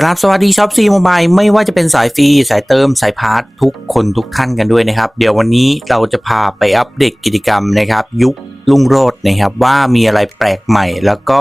กราบสวัสดีช็อปซีโมบายไม่ว่าจะเป็นสายฟรีสายเติมสายพาร์ททุกคนทุกท่านกันด้วยนะครับ เดี๋ยววันนี้เราจะพาไปอัปเดตกิจกรรมนะครับ ยุคลุ่งโรจน์นะครับว่ามีอะไรแปลกใหม่แล้วก็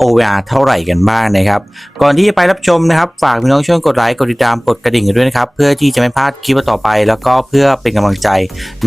OVR เท่าไหร่กันบ้างนะครับ ก่อนที่จะไปรับชมนะครับ ฝากพี่น้องช่วยกดไลค์กดติดตามกดกระดิ่งกันด้วยนะครับ เพื่อที่จะไม่พลาดคลิปต่อไป แล้วก็เพื่อเป็นกำลังใจ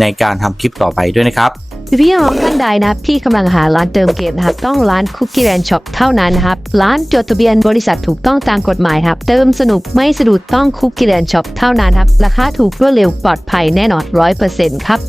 ในการทำคลิปต่อไปด้วยนะครับ พี่น้องท่านใดนะครับที่กำลังหาร้านเติมเกมนะครับ ต้องร้านคุกกี้แ n นช็อปเท่านั้นนะครับ ร้านจดทะเบียนบริษัทถูกต้องตามกฎหมายครับ เติมสนุกไม่สะดุดต้องคุกกี้แ n นช็อปเท่านั้นครับ ราคาถูกรวดเร็วปลอดภัยแน่นอนร้อยเปอร์เซ็นต์ครับ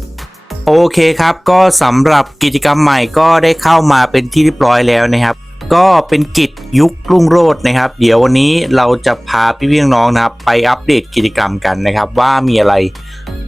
โอเคครับก็สำหรับกิจกรรมใหม่ก็ได้เข้ามาเป็นที่เรียบร้อยแล้วนะครับ ก็เป็นกิจยุครุ่งโรจน์นะครับ เดี๋ยววันนี้เราจะพาพี่พี่น้องนะครับ ไปอัปเดตกิจกรรมกันนะครับ ว่ามีอะไร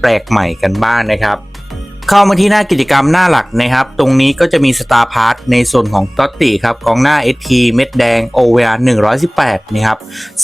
แปลกใหม่กันบ้างนะครับ เข้ามาที่หน้ากิจกรรมหน้าหลักนะครับ ตรงนี้ก็จะมี Star p a s s ในส่วนของต๊อตติครับกองหน้า ST เม็ดแดง OVR 118 นะครับ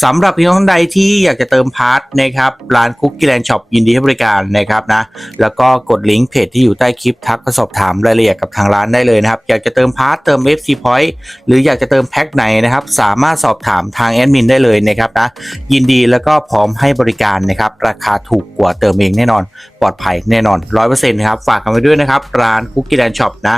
สำหรับพี่น้องท่านใดที่อยากจะเติมพาร์ทนะครับร้านคุกกี้แลนด์ช็อปยินดีให้บริการนะครับนะแล้วก็กดลิงก์เพจที่อยู่ใต้คลิปทักสอบถามรายละเอียดกับทางร้านได้เลยนะครับ อยากจะเติมพาร์ทเติม FC Point หรืออยากจะเติมแพ็คไหนนะครับสามารถสอบถามทางแอดมินได้เลยนะครับนะยินดีแล้วก็พร้อมให้บริการนะครับราคาถูกกว่าเติมเองแน่นอน ปลอดภัยแน่นอน 100%นะครับ ฝากกันไว้ด้วยนะครับ ร้านคุกกี้แลนช็อปนะ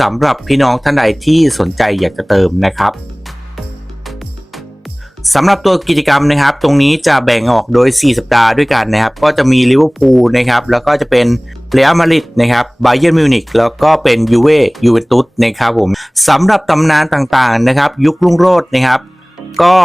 สำหรับพี่น้องท่านใดที่สนใจอยากจะเติมนะครับสำหรับตัวกิจกรรมนะครับ ตรงนี้จะแบ่งออกโดย 4 สัปดาห์ด้วยกันนะครับ ก็จะมีลิเวอร์พูลนะครับ แล้วก็จะเป็นเรอัลมาดริดนะครับไบเย r n m มิวนิกแล้วก็เป็นยูเว่ยูเวนตุสนะครับผมสำหรับตำนานต่างๆนะครับ ยุครุ่งโรจน์นะครับ ก็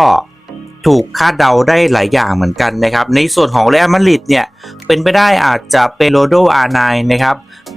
ถูกคาดเดาได้หลายอย่างเหมือนกันนะครับ ในส่วนของเรอัลมาดริดเนี่ยเป็นไปได้อาจจะเป็นโรโดอาร์ไนนะครับ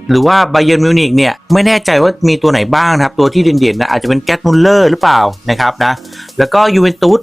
หรือว่าไบเย r n m มิวนิกเนี่ยไม่แน่ใจว่ามีตัวไหนบ้างนะครับตัวที่เด่นๆนะอาจจะเป็นแกตมุลเลอร์หรือเปล่านะครับนะแล้วก็ยูเวนตุส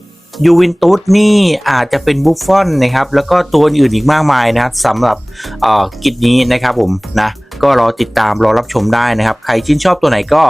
ยูเวนตุสนี่อาจจะเป็นบุฟฟอนนะครับแล้วก็ตัวอื่นอีกมากมายนะครับสำหรับอ่อกิจนี้นะครับผมนะ ก็รอติดตามรอรับชมได้นะครับ ใครชื่นชอบตัวไหนก็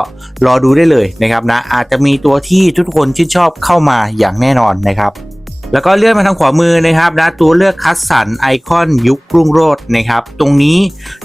รอดูได้เลยนะครับนะอาจจะมีตัวที่ทุกคนชื่นชอบเข้ามาอย่างแน่นอนนะครับ แล้วก็เลื่อนมาทางขวามือนะครับนะตัวเลือกคัดสรรไอคอนยุครุ่งโรจน์นะครับ ตรงนี้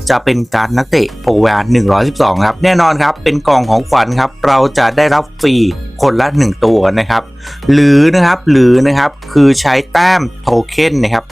จะเป็นการนักเตะโปรแวน112 ครับ แน่นอนครับ เป็นกล่องของขวัญครับ เราจะได้รับฟรีคนละ 1 ตัวนะครับ หรือนะครับหรือนะครับคือใช้แต้มโทเค็นนะครับ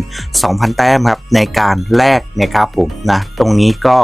12,000 แต้มครับ ในการแลกนะครับผมนะตรงนี้ก็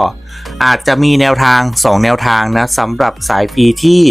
อาจจะมีแนวทาง 2 แนวทางนะสำหรับสายฟรีที่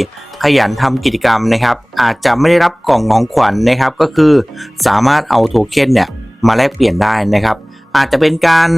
ขยันทำกิจกรรมนะครับ อาจจะไม่ได้รับกล่องของขวัญนะครับ ก็คือสามารถเอาโทเค็นเนี่ยมาแลกเปลี่ยนได้นะครับ อาจจะเป็นการ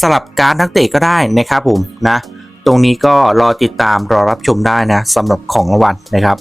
สลับการนักเตะก็ได้นะครับผมนะ ตรงนี้ก็รอติดตามรอรับชมได้นะสำหรับของรางวัลนะครับ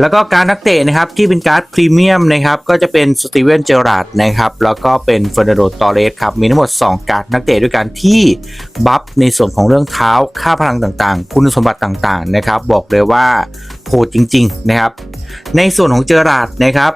แล้วก็การนักเตะนะครับที่เป็นการ์ดพรีเมียมนะครับก็จะเป็นสตีเวนเจอรัดนะครับแล้วก็เป็นเฟอร์นันโดตอเรสครับมีทั้งหมด 2 การ์ดนักเตะด้วยกันที่บัฟในส่วนของเรื่องเท้าค่าพลังต่างๆ คุณสมบัติต่างๆนะครับบอกเลยว่าโหดจริงๆนะครับในส่วนของเจอรัดนะครับ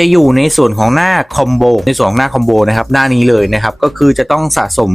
จะอยู่ในส่วนของหน้าคอมโบในส่วนของหน้าคอมโบนะครับหน้านี้เลยนะครับก็คือจะต้องสะสม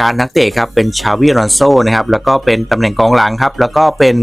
การนักเตะครับเป็นชาวิรอนโซนะครับแล้วก็เป็นตำแหน่งกองหลังครับแล้วก็เป็น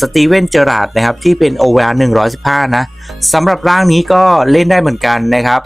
สตีเวนเจอราดนะครับที่เป็นโอเวอร์115นะสำหรับร่างนี้ก็เล่นได้เหมือนกันนะครับ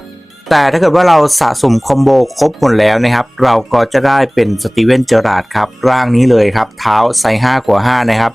แต่ถ้าเกิดว่าเราสะสมคอมโบครบหมดแล้วนะครับ เราก็จะได้เป็นสตีเวนเจอราดครับ ร่างนี้เลยครับ เท้าไซ5กว่า 5 นะครับ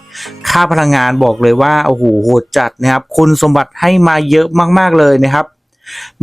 ค่าพลังงานบอกเลยว่า โอ้โหโหดจัดนะครับ คุณสมบัติให้มาเยอะมากๆเลยนะครับ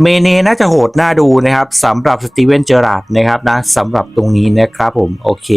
เมเนน่าจะโหดน่าดูนะครับสำหรับสตีเวนเจอราดนะครับนะสำหรับตรงนี้นะครับผม โอเค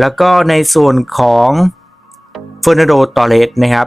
แล้วก็ในส่วนของเฟอร์นันโดตอเรสนะครับ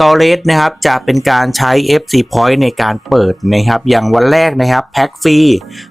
ตอเรสนะครับจะเป็นการใช้ FC Point ในการเปิดนะครับ อย่างวันแรกนะครับแพ็คฟรี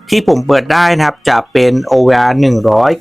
ที่ผมเปิดได้นะครับจะเป็น OVR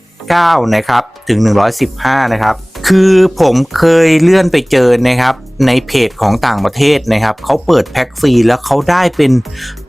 109 นะครับ ถึง 115 นะครับ คือผมเคยเลื่อนไปเจอนะครับ ในเพจของต่างประเทศนะครับเขาเปิดแพ็คฟรีแล้วเขาได้เป็น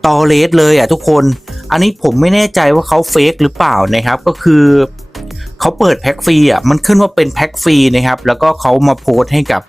ตอเลสเลยอะทุกคน อันนี้ผมไม่แน่ใจว่าเขาเฟกหรือเปล่านะครับก็คือเขาเปิดแพ็คฟรีอะมันขึ้นว่าเป็นแพ็คฟรีนะครับแล้วก็เขามาโพสต์ให้กับ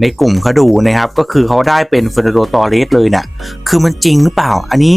ในกลุ่มเขาดูนะครับ ก็คือเขาได้เป็นเฟอร์นันโดตอเลสเลยน่ะคือมันจริงหรือเปล่า อันนี้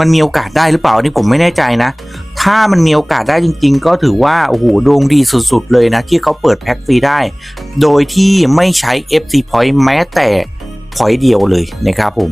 มันมีโอกาสได้หรือเปล่าอันนี้ผมไม่แน่ใจนะ ถ้ามันมีโอกาสได้จริง ๆ ก็ถือว่าโอ้โหดวงดีสุดๆเลยนะ ที่เขาเปิดแพ็คฟรีได้ โดยที่ไม่ใช้ FC Point แม้แต่ point เดียวเลยนะครับผม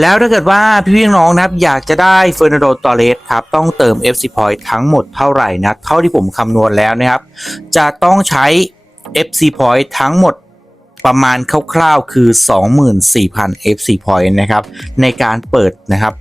แล้วถ้าเกิดว่าพี่น้องนะครับอยากจะได้เฟอร์นันโดตอเรสครับต้องเติม FC Point ทั้งหมดเท่าไหร่นะ เท่าที่ผมคำนวณแล้วนะครับ จะต้องใช้ FC Point ทั้งหมด ประมาณคร่าวๆคือ 24,000 FC point นะครับในการเปิดนะครับ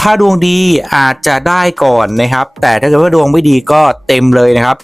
ถ้าดวงดีอาจจะได้ก่อนนะครับ แต่ถ้าเกิดว่าดวงไม่ดีก็เต็มเลยนะครับ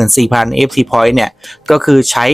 24,000 FC point เนี่ยก็คือใช้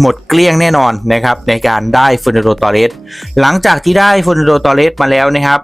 หมดเกลี้ยงแน่นอนนะครับในการได้ฟ e นโดตอเรสหลังจากที่ได้ฟ e นโดตอเรสมาแล้วนะครับ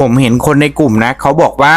ผมเห็นคนในกลุ่มนะเขาบอกว่า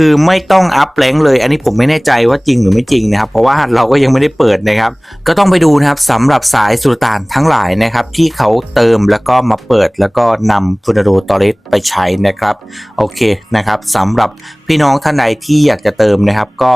คือไม่ต้องอัพแรงเลย อันนี้ผมไม่แน่ใจว่าจริงหรือไม่จริงนะครับเพราะว่าเราก็ยังไม่ได้เปิดนะครับ ก็ต้องไปดูนะครับสำหรับสายสุลต่านทั้งหลายนะครับ ที่เขาเติมแล้วก็มาเปิดแล้วก็นำฟูนาโดตอเรสไปใช้นะครับโอเคนะครับสำหรับพี่น้องท่านใดที่อยากจะเติมนะครับก็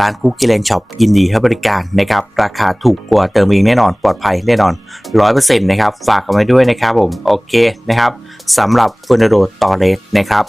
ร้านคุกกี้แลนช็อปยินดีให้บริการนะครับราคาถูกกว่าเติมเองแน่นอนปลอดภัยแน่นอน 100%นะครับฝากกันไว้ด้วยนะครับผมโอเคนะครับสำหรับฟูนาโดตอเรสนะครับ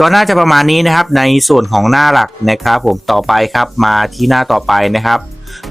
ก็น่าจะประมาณนี้นะครับในส่วนของหน้าหลักนะครับผมต่อไปครับมาที่หน้าต่อไปนะครับ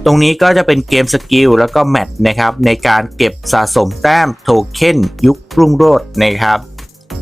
ตรงนี้ก็จะเป็นเกมสกิลแล้วก็แมทนะครับในการเก็บสะสมแต้มโทเค็นยุครุ่งโรจน์นะครับ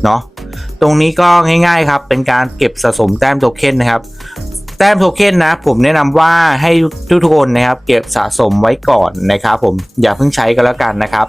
เนาะตรงนี้ก็ง่ายๆครับเป็นการเก็บสะสมแต้มโทเค็นนะครับแต้มโทเค็นนะผมแนะนำว่าให้ทุกๆคนนะครับ เก็บสะสมไว้ก่อนนะครับผมอย่าเพิ่งใช้กันแล้วกันนะครับ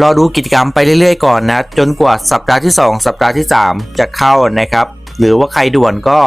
รอดูกิจกรรมไปเรื่อยๆก่อนนะ จนกว่าสัปดาห์ที่ 2 สัปดาห์ที่ 3 จะเข้านะครับ หรือว่าใครด่วนก็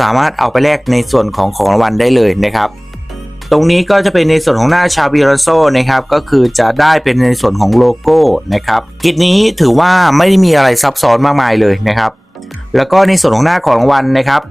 สามารถเอาไปแลกในส่วนของของรางวัลได้เลยนะครับตรงนี้ก็จะเป็นในส่วนของหน้าชาบิรโซนะครับก็คือจะได้เป็นในส่วนของโลโก้นะครับกิจนี้ถือว่าไม่ได้มีอะไรซับซ้อนมากมายเลยนะครับ แล้วก็ในส่วนของหน้าของรางวัลนะครับ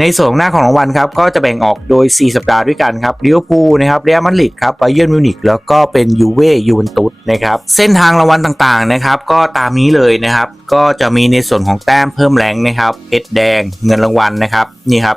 ในส่วนหน้าของรางวัลครับก็จะแบ่งออกโดย 4 สัปดาห์ด้วยกันครับลิเวอร์พูลนะครับเรอัลมาดริดครับไบเยิร์นมิวนิกแล้วก็เป็นยูเว่ยูเวนตุสนะครับเส้นทางรางวัลต่างๆนะครับก็ตามนี้เลยนะครับก็จะมีในส่วนของแต้มเพิ่มแรงนะครับเพชรแดงเงินรางวัลนะครับนี่ครับ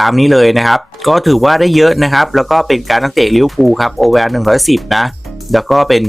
ตามนี้เลยนะครับ ก็ถือว่าได้เยอะนะครับ แล้วก็เป็นการนักเตะลิเวอร์พูลครับโอเวอร์หนึ่งร้อยสิบนะ แล้วก็เป็น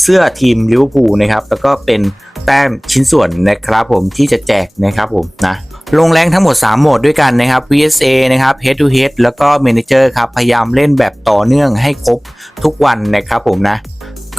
เสื้อทีมลิเวอร์พูลนะครับ แล้วก็เป็นแต้มชิ้นส่วนนะครับผมที่จะแจกนะครับผมนะลงแรงทั้งหมด 3 โหมดด้วยกันนะครับ VSA นะครับ Head to Head แล้วก็ Manager ครับ พยายามเล่นแบบต่อเนื่องให้ครบทุกวันนะครับผมนะ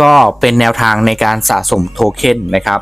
ก็เป็นแนวทางในการสะสมโทเค็นนะครับ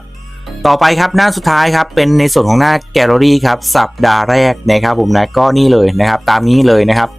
ต่อไปครับหน้าสุดท้ายครับเป็นในส่วนของหน้าแกลเลอรี่ครับสัปดาห์แรกนะครับผมนะก็นี่เลยนะครับตามนี้เลยนะครับ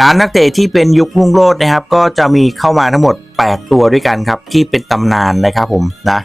การนักเตะที่เป็นยุครุ่งโรจน์นะครับ ก็จะมีเข้ามาทั้งหมด 8 ตัวด้วยกันครับที่เป็นตำนานนะครับผมนะ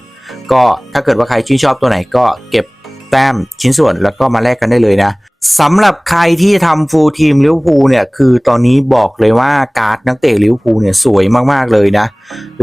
ก็ถ้าเกิดว่าใครชื่นชอบตัวไหนก็เก็บแต้มชิ้นส่วนแล้วก็มาแลกกันได้เลยนะสำหรับใครที่ทำฟูลทีมลิเวอร์พูลเนี่ยคือตอนนี้บอกเลยว่าการ์ดนักเตะลิเวอร์พูลเนี่ยสวยมากๆเลยนะ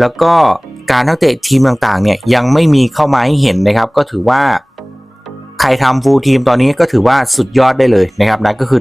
แล้วก็ การนักเตะทีมต่างๆเนี่ยยังไม่มีเข้ามาให้เห็นนะครับ ก็ถือว่าใครทำฟูลทีมตอนนี้ก็ถือว่าสุดยอดได้เลยนะครับนะก็คือ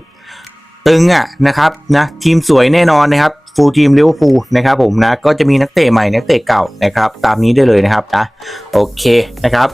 ตึงอะนะครับนะทีมสวยแน่นอนนะครับฟูลทีมลิเวอร์พูลนะครับผมนะก็จะมีนักเตะใหม่นักเตะเก่านะครับตามนี้ได้เลยนะครับนะโอเคนะครับ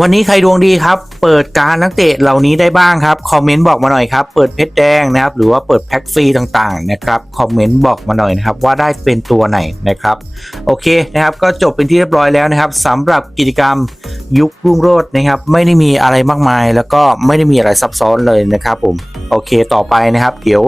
วันนี้ใครดวงดีครับ เปิดการนักเตะเหล่านี้ได้บ้างครับ คอมเมนต์บอกมาหน่อยครับ เปิดเพชรแดงนะครับ หรือว่าเปิดแพ็กฟรีต่างๆนะครับ คอมเมนต์บอกมาหน่อยนะครับ ว่าได้เป็นตัวไหนนะครับ โอเคนะครับ ก็จบเป็นที่เรียบร้อยแล้วนะครับสำหรับกิจกรรมยุครุ่งโรจน์นะครับ ไม่ได้มีอะไรมากมาย แล้วก็ไม่ได้มีอะไรซับซ้อนเลยนะครับผม โอเค ต่อไปนะครับ เดี๋ยว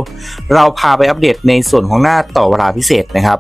เราพาไปอัปเดตในส่วนของหน้าต่อเวลาพิเศษนะครับ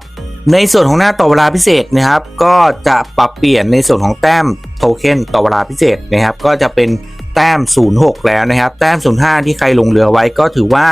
ในส่วนของหน้าต่อเวลาพิเศษนะครับ ก็จะปรับเปลี่ยนในส่วนของแต้มโทเค็นต่อเวลาพิเศษนะครับ ก็จะเป็นแต้ม 06 แล้วนะครับ แต้ม 05 ที่ใครลงเรือไว้ก็ถือว่า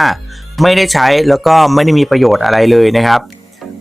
ไม่ได้ใช้แล้วก็ไม่ได้มีประโยชน์อะไรเลยนะครับ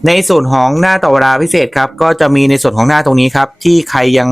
ในส่วนของหน้าต่อเวลาพิเศษครับ ก็จะมีในส่วนของหน้าตรงนี้ครับ ที่ใครยัง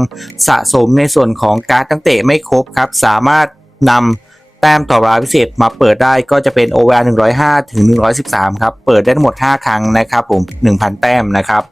สะสมในส่วนของการ์ดตั้งเตะไม่ครบครับ สามารถนำ แต้มต่อเวลาพิเศษมาเปิดได้ก็จะเป็น OVR 105 ถึง 113 ครับ เปิดได้ทั้งหมด 5 ครั้งนะครับผม 1,000 แต้มนะครับ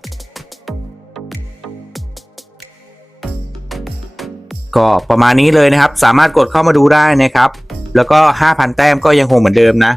ก็ประมาณนี้เลยนะครับ สามารถกดเข้ามาดูได้นะครับ แล้วก็ 5,000 แต้มก็ยังคงเหมือนเดิมนะ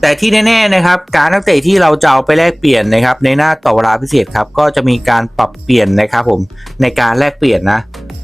แต่ที่แน่ๆนะครับ การนักเตะที่เราจะเอาไปแลกเปลี่ยนนะครับ ในหน้าต่อเวลาพิเศษครับ ก็จะมีการปรับเปลี่ยนนะครับผมในการแลกเปลี่ยนนะ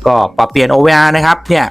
ก็ปรับเปลี่ยน OVR นะครับเนี่ย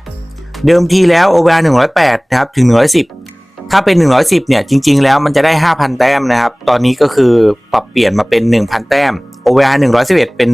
เดิมทีแล้ว OVR 108นะครับถึง 110 ถ้าเป็น 110 เนี่ย จริง ๆ แล้วมันจะได้ 5,000 แต้มนะครับ ตอนนี้ก็คือปรับเปลี่ยนมาเป็น 1,000 แต้ม OVR 111 เป็น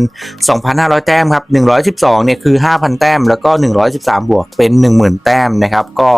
2,500 แต้มครับ 112 เนี่ยคือ 5,000 แต้ม แล้วก็ 113 บวกเป็น 10,000 แต้มนะครับ ก็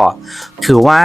ถือว่า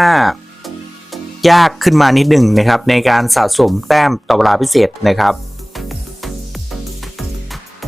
ยากขึ้นมานิดหนึ่งนะครับ ในการสะสมแต้มต่อเวลาพิเศษนะครับ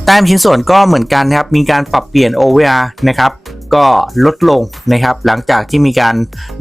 แต้มชิ้นส่วนก็เหมือนกันครับ มีการปรับเปลี่ยน OVR นะครับ ก็ลดลงนะครับ หลังจากที่มีการ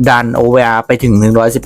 ดัน OVR ไปถึง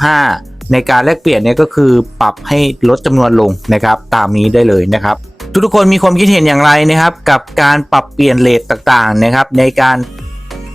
115 ในการแลกเปลี่ยนเนี่ยก็คือปรับให้ลดจำนวนลงนะครับ ตามนี้ได้เลยนะครับ ทุกๆคนมีความคิดเห็นอย่างไรนะครับ กับการปรับเปลี่ยนเลทต่างๆนะครับ ในการ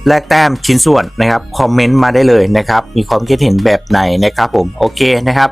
แลกแต้มชิ้นส่วนนะครับคอมเมนต์มาได้เลยนะครับ มีความคิดเห็นแบบไหนนะครับผมโอเคนะครับ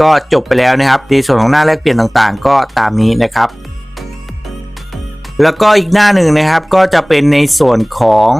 ก็จบไปแล้วนะครับในส่วนของหน้าแลกเปลี่ยนต่างๆ ก็ตามนี้นะครับ แล้วก็อีกหน้าหนึ่งนะครับก็จะเป็นในส่วนของ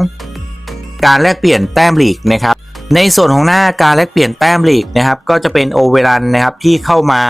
การแลกเปลี่ยนแต้มลีกนะครับในส่วนของหน้าการแลกเปลี่ยนแต้มลีกนะครับก็จะเป็นโอเวรันนะครับที่เข้ามา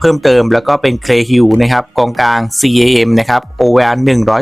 เพิ่มเติมแล้วก็เป็นเคลฮิวนะครับกองกลาง CAM นะครับโอเวรัน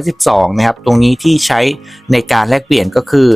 112นะครับตรงนี้ที่ใช้ในการแลกเปลี่ยนก็คือ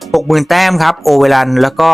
60,000 แต้มครับโอเวรันแล้วก็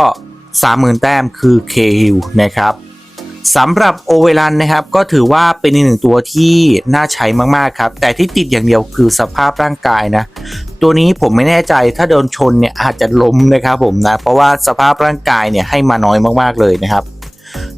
30,000 แต้มคือเคฮิวนะครับ สำหรับโอเวรันนะครับก็ถือว่าเป็นอีกหนึ่งตัวที่น่าใช้มากๆครับ แต่ที่ติดอย่างเดียวคือสภาพร่างกายนะ ตัวนี้ผมไม่แน่ใจถ้าโดนชนเนี่ยอาจจะล้มนะครับผมนะ เพราะว่าสภาพร่างกายเนี่ยให้มาน้อยมากๆเลยนะครับ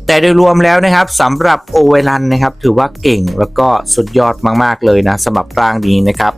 แต่โดยรวมแล้วนะครับสำหรับโอเวรันนะครับถือว่าเก่งแล้วก็สุดยอดมากๆเลยนะสำหรับร่างนี้นะครับ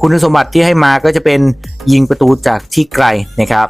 คุณสมบัติที่ให้มาก็จะเป็นยิงประตูจากที่ไกลนะครับ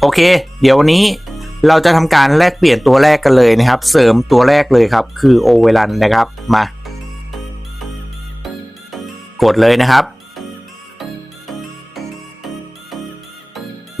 โอเค เดี๋ยววันนี้ เราจะทำการแลกเปลี่ยนตัวแรกกันเลยนะครับ เสริมตัวแรกเลยครับ คือโอเวรันนะครับมา กดเลยนะครับ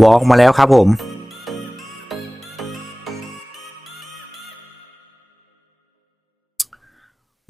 วอล์กมาแล้วครับผม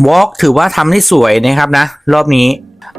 วอล์กถือว่าทำได้สวยนะครับนะ รอบนี้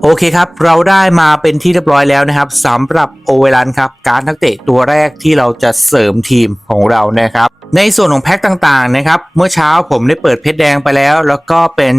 โอเคครับ เราได้มาเป็นที่เรียบร้อยแล้วนะครับสำหรับโอเวรันครับ การนักเตะตัวแรกที่เราจะเสริมทีมของเรานะครับ ในส่วนของแพ็คต่างๆนะครับ เมื่อเช้าผมได้เปิดเพชรแดงไปแล้ว แล้วก็เป็น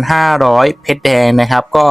7,500 เพชรแดงนะครับ ก็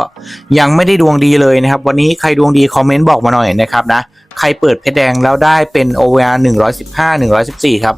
ยังไม่ได้ดวงดีเลยนะครับ วันนี้ใครดวงดีคอมเมนต์บอกมาหน่อยนะครับนะ ใครเปิดเพชรแดงแล้วได้เป็นโอเวลัน115 114 ครับ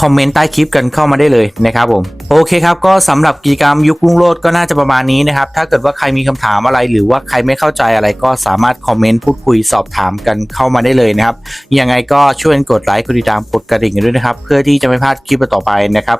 คอมเมนต์ใต้คลิปกันเข้ามาได้เลยนะครับผมโอเคครับก็สำหรับกิจกรรมยุครุ่งโรจน์ก็น่าจะประมาณนี้นะครับถ้าเกิดว่าใครมีคำถามอะไรหรือว่าใครไม่เข้าใจอะไรก็สามารถคอมเมนต์พูดคุยสอบถามกันเข้ามาได้เลยนะครับยังไงก็ช่วยกดไลค์กดติดตามกดกระดิ่งกันด้วยนะครับ เพื่อที่จะไม่พลาดคลิปต่อไปนะครับ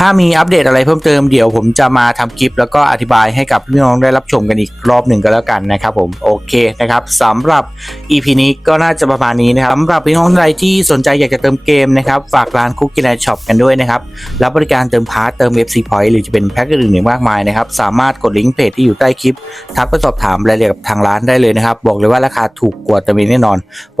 ถ้ามีอัปเดตอะไรเพิ่มเติมเดี๋ยวผมจะมาทำคลิป แล้วก็อธิบายให้กับพี่น้องได้รับชมกันอีกรอบหนึ่งก็แล้วกันนะครับผมโอเคนะครับสำหรับ EP นี้ก็น่าจะประมาณนี้นะครับสำหรับพี่น้องใดที่สนใจอยากจะเติมเกมนะครับฝากร้านคุกกี้แลนด์ช็อปกันด้วยนะครับรับบริการเติมพาร์ทเติม FC Point หรือจะเป็นแพ็คอื่นๆมากมายนะครับสามารถกดลิงก์เพจที่อยู่ใต้คลิปทักไปสอบถามรายละเอียดกับทางร้านได้เลยนะครับบอกเลยว่าราคาถูกกว่าเติมเองแน่นอน ป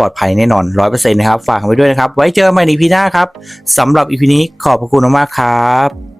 ลอดภัยแน่นอน100%นะครับฝากไว้ด้วยนะครับไว้เจอกันใหม่ใน EP หน้าครับสำหรับ EP นี้ขอบพระคุณมากๆครับ